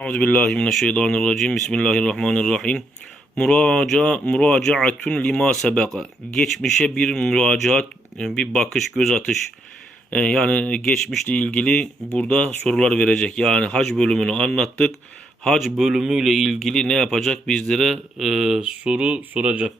Euzu billahi mineşşeytanirracim. Bismillahirrahmanirrahim. Muraca muracaatun lima sebeka. Geçmişe bir müracaat, bir bakış, göz atış. Ee, Yani geçmişle ilgili burada sorular verecek. Yani hac bölümünü anlattık. Hac bölümüyle ilgili ne yapacak? Bizlere e, soru soracak.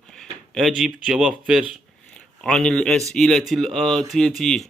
Ecip cevap ver. Anil esiletil atiyeti.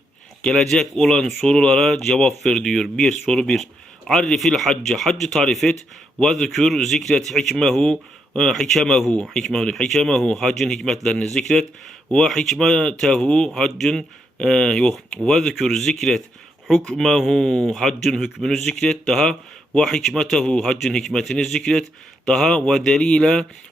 Gelecek olan sorulara cevap ver diyor. Bir soru bir. Arifil haccı. Haccı tarif et. Ve zikür zikret hikmehu e, hikemehu. Hikmehu hikemehu. Haccın hikmetlerini zikret. Ve hikmetehu haccın e, yok. Ve zikret. Hukmehu haccın hükmünü zikret. Daha ve hikmetehu haccın hikmetini zikret. Daha ve delile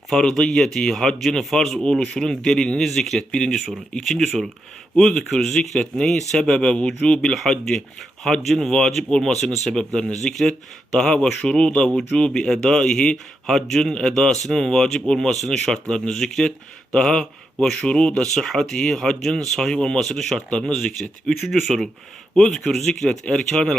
fardiyeti haccın farz oluşunun delilini zikret. Birinci soru. İkinci soru. Uzkür zikret neyi? Sebebe vücubil haccı haccın vacip olmasının sebeplerini zikret. Daha ve şuruda vücubi edaihi haccın edasının vacip olmasının şartlarını zikret. Daha ve şuruda sıhhatihi haccın sahih olmasının şartlarını zikret. Üçüncü soru. Uzkür zikret erkanel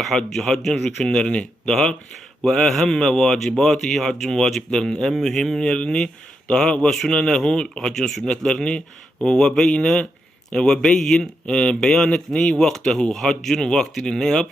haccı haccın rükünlerini daha ve ehemme vacibatihi haccın vaciplerinin en mühimlerini daha ve sünenehu haccın sünnetlerini ve beyne ve beyin e, beyan et neyi vaktehu haccın vaktini ne yap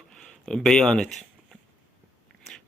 beyan et.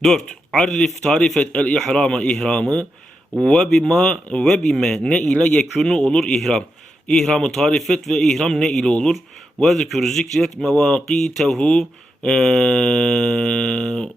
4. Arif tarif et el ihrama ihramı ve bima ve bime ne ile yekunu olur ihram. İhramı tarif et ve ihram ne ile olur? Ve zikür zikret mevakitehu e,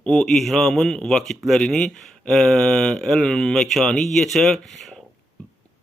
o ihramın vakitlerini e, el mekaniyete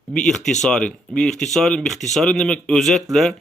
bir ihtisarin. Bir ihtisarin, bir ihtisarin demek özetle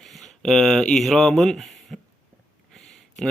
e, ihramın e,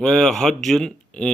veya haccın e,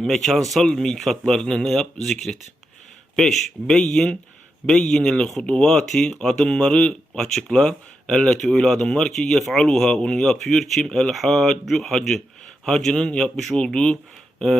mekansal mikatlarını ne yap? Zikret. 5. Beyyin beyyinil huduvati adımları açıkla. Elleti öyle adımlar ki yef'aluha onu yapıyor kim? El haccu hacı. Hacının yapmış olduğu e,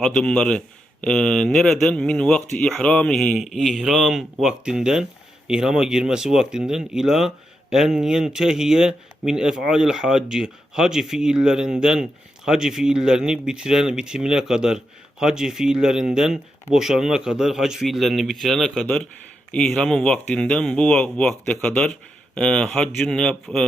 adımları. E, nereden? Min vakti ihramihi. ihram vaktinden, ihrama girmesi vaktinden ila en yentehiye min ef'alil hacci. Hac fiillerinden hac fiillerini bitiren bitimine kadar hac fiillerinden boşanana kadar hac fiillerini bitirene kadar ihramın vaktinden bu va- vakte kadar e, haccın ne yap e,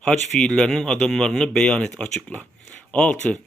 hac fiillerinin adımlarını beyan et açıkla. 6.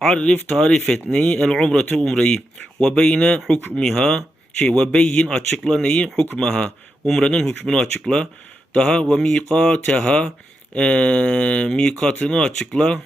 Arif tarif et neyi? El umreti umreyi. Ve beyne hukmiha şey ve beyin açıkla neyi? Hukmaha. Umrenin hükmünü açıkla. Daha ve miqateha e, mikatını açıkla.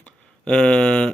E,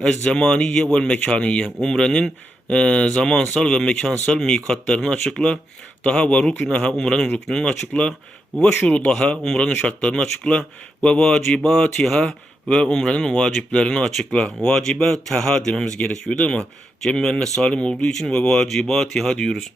ez zamaniye vel mekaniye. Umrenin e, zamansal ve mekansal mikatlarını açıkla. Daha ve ruknaha umrenin rüknünü açıkla. Ve şurudaha umrenin şartlarını açıkla. Ve vacibatiha ve umrenin vaciplerini açıkla. Vacibe teha dememiz gerekiyordu ama cem salim olduğu için ve vacibatiha diyoruz.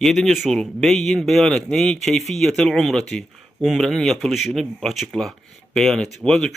Yedinci soru. Beyin beyan et. Neyi? Keyfiyetel umreti. Umrenin yapılışını açıkla. Beyan et. Ve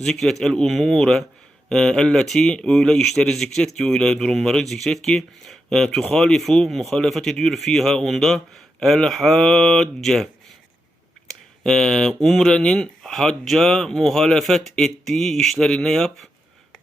zikret el umure elleti öyle işleri zikret ki öyle durumları zikret ki e, tuhalifu muhalefet ediyor fiha onda el hacce e, umrenin hacca muhalefet ettiği işleri ne yap?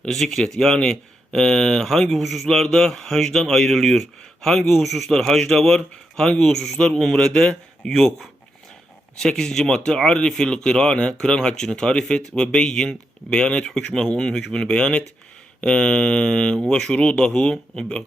Zikret. Yani e, hangi hususlarda hacdan ayrılıyor? Hangi hususlar hacda var? Hangi hususlar umrede yok? 8. madde Arifil kırane kıran haccını tarif et ve beyin beyan et hükmehu onun hükmünü beyan et. Ee, ve şurudahu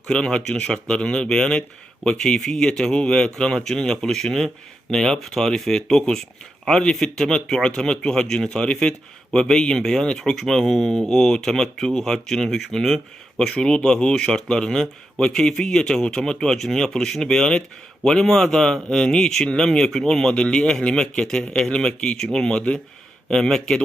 kıran haccının şartlarını beyan et. Ve keyfiyetehu ve kıran haccının yapılışını ne yap tarif et. 9 Arifit temettu'a temettu haccını tarif et ve beyin beyan et hükmehu o temettu haccının hükmünü ve şurudahu şartlarını ve keyfiyetehu temettu haccının yapılışını beyan et. Ve limada e, niçin lem yekun olmadı li ehli Mekke'te? Ehli Mekke için olmadı e, Mekke'de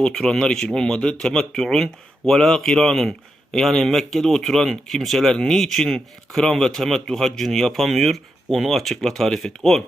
oturanlar için olmadı. Temettu'un ve la kiranun. Yani Mekke'de oturan kimseler niçin kıran ve temettü haccını yapamıyor? Onu açıkla tarif et. 10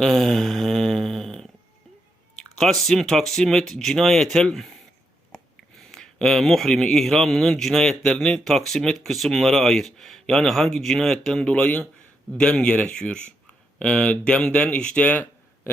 ee, Kassim taksim et cinayetel e, muhrimi ihramının cinayetlerini taksim et kısımlara ayır. Yani hangi cinayetten dolayı dem gerekiyor. E, demden işte e,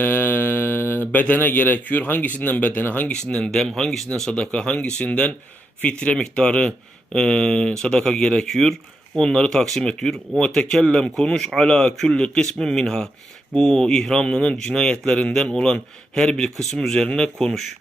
bedene gerekiyor. Hangisinden bedene, hangisinden dem, hangisinden sadaka, hangisinden fitre miktarı e, sadaka gerekiyor. Onları taksim ediyor. Ve tekellem konuş ala külli kısmin minha. Bu ihramlının cinayetlerinden olan her bir kısım üzerine konuş.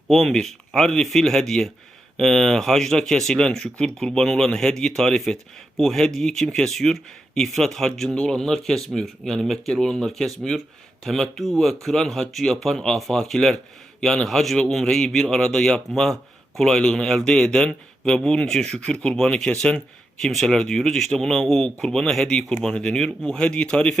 11. Arifil hediye. Ee, hacda kesilen, şükür kurbanı olan hediyi tarif et. Bu hediyi kim kesiyor? İfrat haccında olanlar kesmiyor. Yani Mekkeli olanlar kesmiyor. Temettü ve kıran haccı yapan afakiler yani hac ve umreyi bir arada yapma kolaylığını elde eden ve bunun için şükür kurbanı kesen kimseler diyoruz. İşte buna o kurbana hediye kurbanı deniyor. Bu hediyi tarif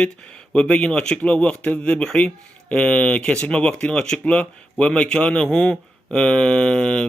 et ve beyin açıkla vakte zebhi e, kesilme vaktini açıkla ve mekanehu e,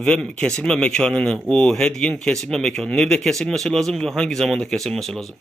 ve kesilme mekanını o hediyin kesilme mekanı nerede kesilmesi lazım ve hangi zamanda kesilmesi lazım.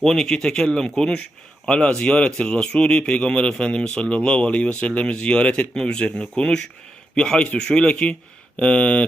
12 tekellem konuş ala ziyaretir Resulü Peygamber Efendimiz sallallahu aleyhi ve sellem'i ziyaret etme üzerine konuş. Bir haythu şöyle ki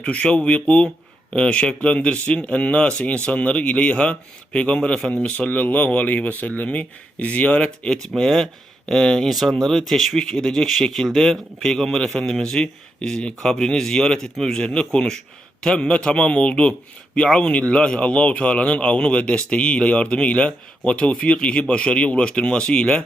tuşavviku e, şevklendirsin ennâse insanları ileyha Peygamber Efendimiz sallallahu aleyhi ve sellemi ziyaret etmeye e, insanları teşvik edecek şekilde Peygamber Efendimiz'i zi- kabrini ziyaret etme üzerine konuş. Temme tamam oldu. Bi avnillahi Allahu Teala'nın avnu ve desteğiyle yardımı ile ve tevfikihi başarıya ulaştırması ile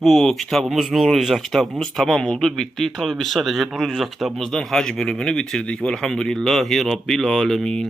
bu kitabımız Nurul İzah kitabımız tamam oldu bitti. Tabi biz sadece Nurul İzah kitabımızdan hac bölümünü bitirdik. Velhamdülillahi Rabbil Alemin.